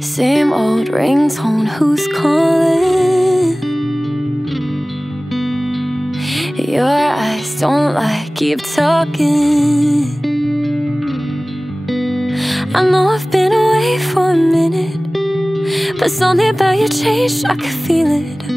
Same old ringtone, who's calling? Your eyes don't lie, keep talking. I know I've been away for a minute, but something about you changed, I can feel it.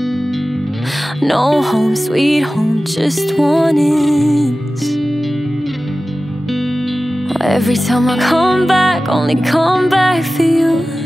No home, sweet home, just warnings. Every time I come back, only come back for you.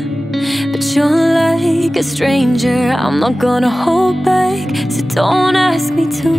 You're like a stranger, I'm not gonna hold back, so don't ask me to.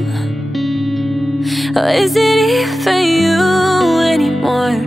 Is it even you anymore?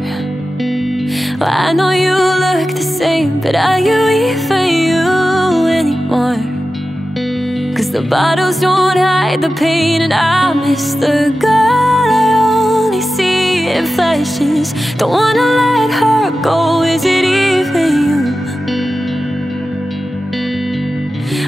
Well, I know you look the same, but are you even you anymore? Cause the bottles don't hide the pain, and I miss the girl I only see in flashes. Don't wanna let her go, is it even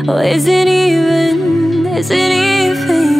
Or is it even, is it even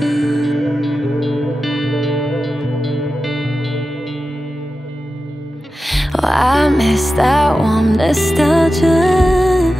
you? Oh, I miss that warm nostalgia.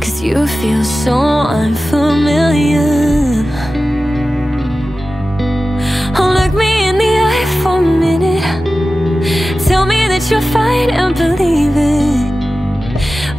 Cause you feel so unfamiliar.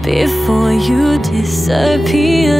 Before you disappear.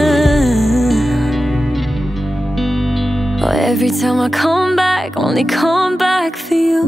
Oh, every time I come back, only come back for you.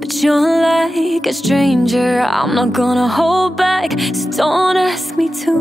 But you're like a stranger, I'm not gonna hold back, so don't ask me to.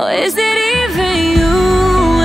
Or is it even you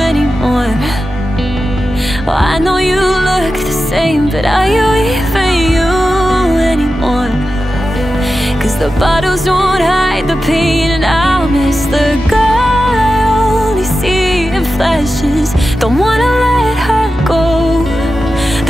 anymore? Oh, I know you look the same, but are you even the bottles won't hide the pain, and I'll miss the girl I only see in flashes. Don't wanna let her go.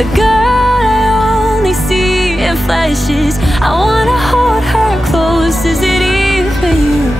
The girl I only see in flashes. I wanna hold her close. Is it even you?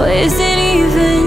Or is it even,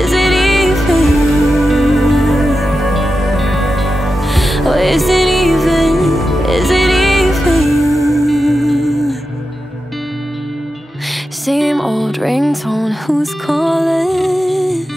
is it even you? Or is it old ringtone, who's calling?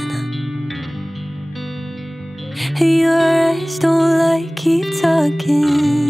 Your eyes don't like keep talking.